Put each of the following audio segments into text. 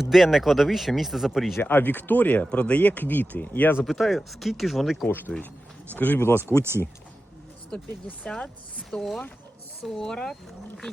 Південне кладовище міста Запоріжжя, а Вікторія продає квіти. Я запитаю, скільки ж вони коштують? Скажіть, будь ласка, оці. 150, 100, 40,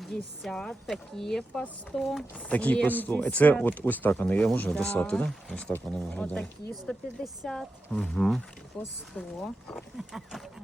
50, такі по 100, Такі по 100. 70, Це от ось так вони. Я можу Да. достати, да? Ось так вони виглядають. Отакі 150, Угу. по 100,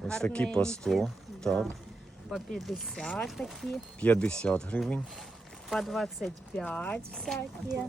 Ось такі по 100. Так. по 50 такі, 50 гривень. По 25 всякі.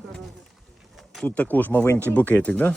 Тут також маленький букетик, да?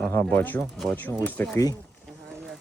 Ага, бачу, бачу. Ось такий.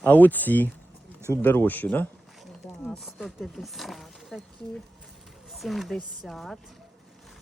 А оці? Тут дорожчі, да? Да, 150 такі, 70,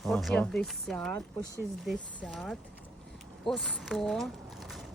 по Ага. 50, по 60, по 100.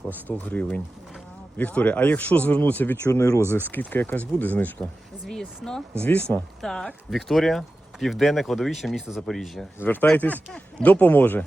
По 100 гривень. Вікторія, а якщо звернутися від чорної рози, скидка якась буде знижка? Звісно, Звісно. так. Вікторія, південне кладовище міста Запоріжжя. Звертайтесь, допоможе.